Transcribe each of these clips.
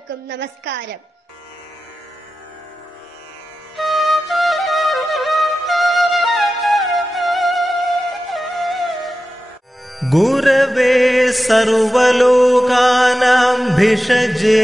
ഏവർക്കും നമസ്കാരം गुरवे सर्वलोकानां भिषजे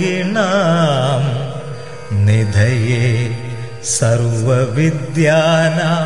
भवरोगिणां निधये सर्वविद्यानां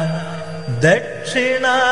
ദക്ഷിണാമൂർത്തയേ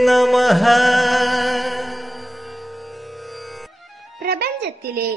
നമ. പ്രപഞ്ചത്തിലെ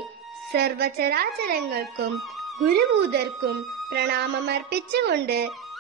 സർവചരാചരങ്ങൾക്കും ഗുരുഭൂതർക്കും പ്രണാമമർപ്പിച്ചുകൊണ്ട്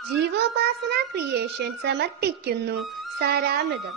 ജീവോപാസന ക്രിയേഷൻ സമർപ്പിക്കുന്നു സാരാമൃതം.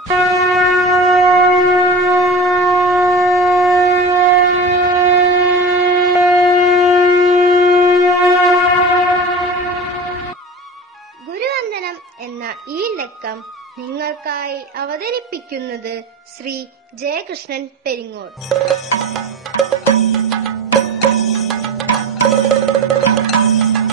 ഗുരുവന്ദനം എന്ന ഈ ലക്കം നിങ്ങൾക്കായി അവതരിപ്പിക്കുന്നത് ശ്രീ ജയകൃഷ്ണൻ പെരിങ്ങോൾ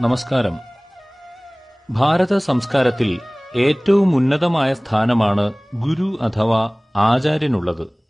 നമസ്കാരം. ഭാരത സംസ്കാരത്തിൽ ഏറ്റവും ഉന്നതമായ സ്ഥാനമാണ് ഗുരു അഥവാ ആചാര്യനുള്ളത്.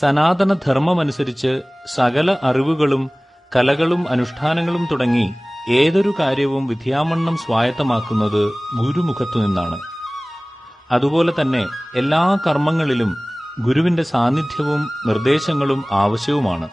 സനാതന ധർമ്മമനുസരിച്ച് സകല അറിവുകളും കലകളും അനുഷ്ഠാനങ്ങളും തുടങ്ങി ഏതൊരു കാര്യവും വിദ്യാമണ്ണം സ്വായത്തമാക്കുന്നത് ഗുരുമുഖത്തു നിന്നാണ്. അതുപോലെ തന്നെ എല്ലാ കർമ്മങ്ങളിലും ഗുരുവിന്റെ സാന്നിധ്യവും നിർദ്ദേശങ്ങളും ആവശ്യവുമാണ്.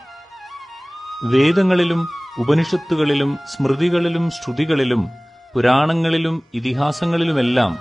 വേദങ്ങളിലും ഉപനിഷത്തുകളിലും സ്മൃതികളിലും ശ്രുതികളിലും പുരാണങ്ങളിലും ഇതിഹാസങ്ങളിലുമെല്ലാം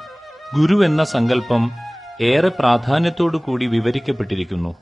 ഗുരു എന്ന സങ്കല്പം ഏറെ പ്രാധാന്യത്തോടു കൂടി വിവരിക്കപ്പെട്ടിരിക്കുന്നു.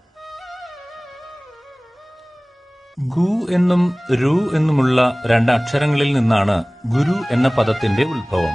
ഗു എന്നും രു എന്നുമുള്ള രണ്ട് അക്ഷരങ്ങളിൽ നിന്നാണ് ഗുരു എന്ന പദത്തിന്റെ ഉത്ഭവം.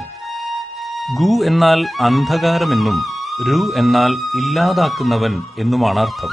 ഗു എന്നാൽ അന്ധകാരമെന്നും രു എന്നാൽ ഇല്ലാതാക്കുന്നവൻ എന്നുമാണ് അർത്ഥം.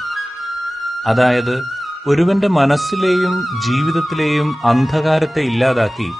അതായത് ഒരുവന്റെ മനസ്സിലെയും ജീവിതത്തിലെയും അന്ധകാരത്തെ ഇല്ലാതാക്കി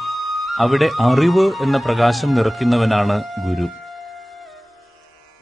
അവിടെ അറിവ് എന്ന പ്രകാശം നിറയ്ക്കുന്നവനാണ് ഗുരു.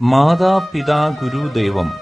മാതാ പിതാ ഗുരു ദൈവം.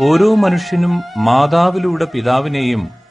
ഓരോ മനുഷ്യനും മാതാവിലൂടെ പിതാവിനെയും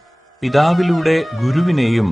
പിതാവിലൂടെ ഗുരുവിനെയും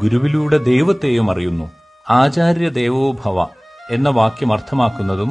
ഗുരുവിലൂടെ ദൈവത്തെയും അറിയുന്നു. ആചാര്യ ദേവോഭവ എന്ന വാക്യം അർത്ഥമാക്കുന്നതും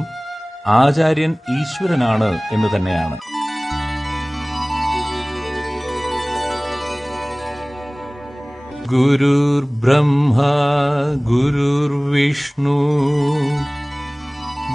ആചാര്യൻ ഈശ്വരനാണ് എന്ന് തന്നെയാണ്. ഗുരുർബ്രഹ്മ ഗുരുർവിഷ്ണു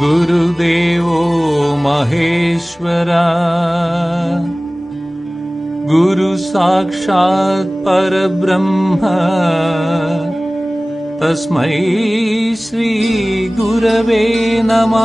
ഗുരുദേവോ മഹേശ്വര ഗുരു സാക്ഷാത് പരബ്രഹ്മ. തസ്മൈ ശ്രീ ഗുരവേ നമ.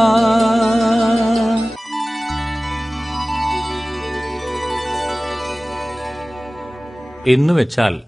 എന്നുവെച്ചാൽ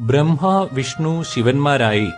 ബ്രഹ്മ വിഷ്ണു ശിവന്മാരായി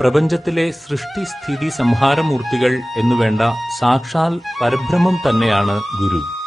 പ്രപഞ്ചത്തിലെ സൃഷ്ടിസ്ഥിതി സംഹാരമൂർത്തികൾ എന്നുവേണ്ട സാക്ഷാൽ പരബ്രഹ്മം തന്നെയാണ് ഗുരു.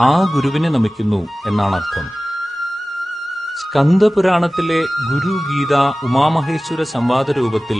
ആ ഗുരുവിനെ നമിക്കുന്നു എന്നാണ് അർത്ഥം സ്കന്ദപുരാണത്തിലെ ഗുരു ഗീത ഉമാമഹേശ്വര സംവാദ രൂപത്തിൽ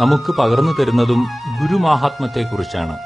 നമുക്ക് പകർന്നു തരുന്നതും ഗുരുമാഹാത്മ്യത്തെക്കുറിച്ചാണ്.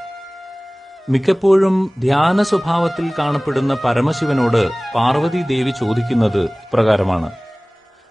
മിക്കപ്പോഴും ധ്യാന സ്വഭാവത്തിൽ കാണപ്പെടുന്ന പരമശിവനോട് പാർവതി ദേവി ചോദിക്കുന്നത് ഇപ്രകാരമാണ്.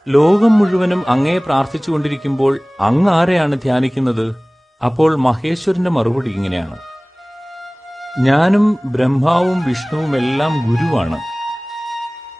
ലോകം മുഴുവനും അങ്ങയെ പ്രാർത്ഥിച്ചുകൊണ്ടിരിക്കുമ്പോൾ അങ്ങ് ആരെയാണ് ധ്യാനിക്കുന്നത്? അപ്പോൾ മഹേശ്വരന്റെ മറുപടി ഇങ്ങനെയാണ്. ഞാനും ബ്രഹ്മാവും വിഷ്ണുവും എല്ലാം ഗുരുവാണ്.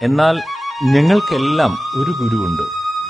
എന്നാൽ ഞങ്ങൾക്കെല്ലാം ഒരു ഗുരുവുണ്ട്.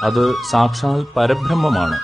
അത് സാക്ഷാൽ പരബ്രഹ്മമാണ്.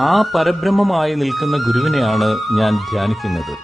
ആ പരബ്രഹ്മമായി നിൽക്കുന്ന ഗുരുവിനെയാണ് ഞാൻ ധ്യാനിക്കുന്നത്.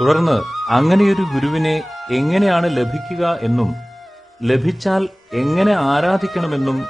തുടർന്ന് അങ്ങനെയൊരു ഗുരുവിനെ എങ്ങനെയാണ് ലഭിക്കുക എന്നും ലഭിച്ചാൽ എങ്ങനെ ആരാധിക്കണമെന്നും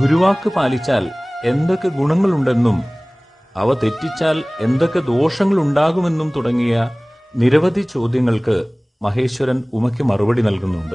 ഗുരുവാക്ക് പാലിച്ചാൽ എന്തൊക്കെ ഗുണങ്ങളുണ്ടെന്നും അവ തെറ്റിച്ചാൽ എന്തൊക്കെ ദോഷങ്ങൾ ഉണ്ടാകുമെന്നും തുടങ്ങിയ നിരവധി ചോദ്യങ്ങൾക്ക് മഹേശ്വരൻ ഉമയ്ക്ക് മറുപടി നൽകുന്നുണ്ട്.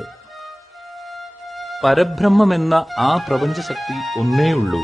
പരബ്രഹ്മം എന്ന ആ പ്രപഞ്ചശക്തി ഒന്നേയുള്ളൂ.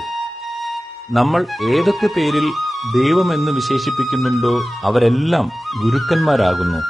നമ്മൾ ഏതൊക്കെ പേരിൽ ദൈവമെന്ന് വിശേഷിപ്പിക്കുന്നുണ്ടോ അവരെല്ലാം ഗുരുക്കന്മാരാകുന്നു.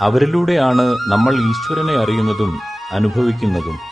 അവരിലൂടെയാണ് നമ്മൾ ഈശ്വരനെ അറിയുന്നതും അനുഭവിക്കുന്നതും.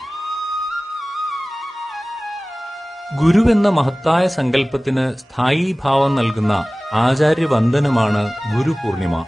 ഗുരുവെന്ന മഹത്തായ സങ്കല്പത്തിന് സ്ഥായീഭാവം നൽകുന്ന ആചാര്യവന്ദനമാണ് ഗുരുപൂർണിമ.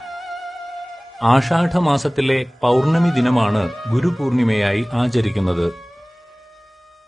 ആഷാഢമാസത്തിലെ പൗർണമി ദിനമാണ് ഗുരുപൂർണിമയായി ആചരിക്കുന്നത്.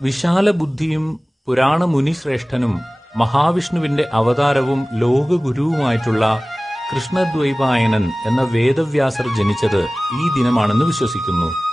വിശാല ബുദ്ധിയും പുരാണ മുനിശ്രേഷ്ഠനും മഹാവിഷ്ണുവിന്റെ അവതാരവും ലോകഗുരുവുമായിട്ടുള്ള കൃഷ്ണദ്വൈപായനൻ എന്ന വേദവ്യാസർ ജനിച്ചത് ഈ ദിനമാണെന്ന് വിശ്വസിക്കുന്നു.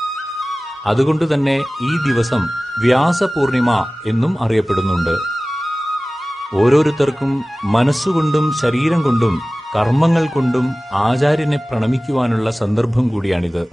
അതുകൊണ്ട് തന്നെ ഈ ദിവസം വ്യാസപൂർണിമ എന്നും അറിയപ്പെടുന്നുണ്ട്. ഓരോരുത്തർക്കും മനസ്സുകൊണ്ടും ശരീരം കൊണ്ടും കർമ്മങ്ങൾ കൊണ്ടും ആചാര്യനെ പ്രണമിക്കുവാനുള്ള സന്ദർഭം കൂടിയാണിത്.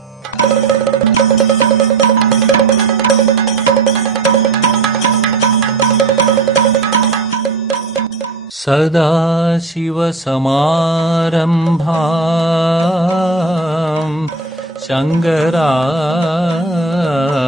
സദാശിവസമാരംഭാം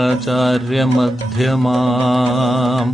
ശങ്കരാചാര്യമധ്യമാം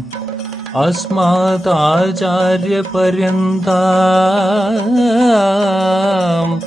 अस्माचार्यपर्यन्ताम्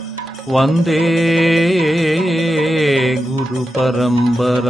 वन्दे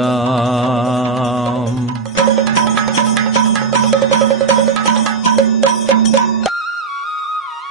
गुरुपरम्पराम्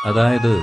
അതായത്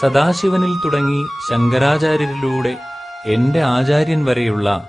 സദാശിവനിൽ തുടങ്ങി ശങ്കരാചാര്യരിലൂടെ എന്റെ ആചാര്യൻ വരെയുള്ള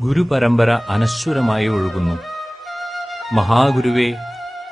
ഗുരുപരമ്പര അനശ്വരമായി ഒഴുകുന്നു. മഹാഗുരുവെ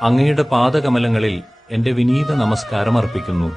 അങ്ങയുടെ പാദകമലങ്ങളിൽ എന്റെ വിനീത നമസ്കാരം അർപ്പിക്കുന്നു.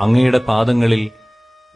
അങ്ങയുടെ പാദങ്ങളിൽ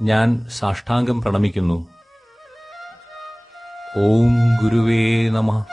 ഞാൻ സാഷ്ടാംഗം പ്രണമിക്കുന്നു. ഓം ഗുരുവേ നമ.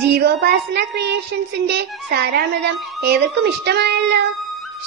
ജീവോപാസന ക്രിയേഷൻസിന്റെ സാരാമൃതം ഏവർക്കും ഇഷ്ടമായല്ലോ.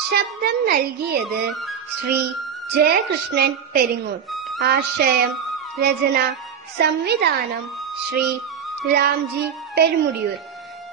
ശബ്ദം നൽകിയത് ശ്രീ ജയകൃഷ്ണൻ പെരിങ്ങോൾ ആശയം രചന സംവിധാനം ശ്രീ രാംജി പെരുമുടിയൂർ.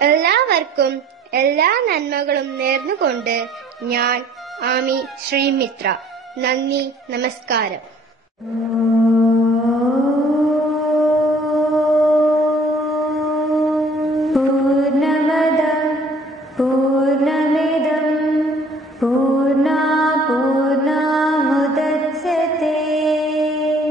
എല്ലാവർക്കും എല്ലാ നന്മകളും നേർന്നുകൊണ്ട് ഞാൻ ആമി ശ്രീമിത്ര. നന്ദി നമസ്കാരം.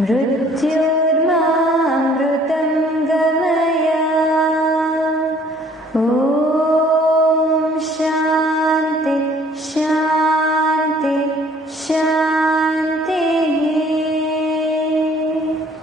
ブル。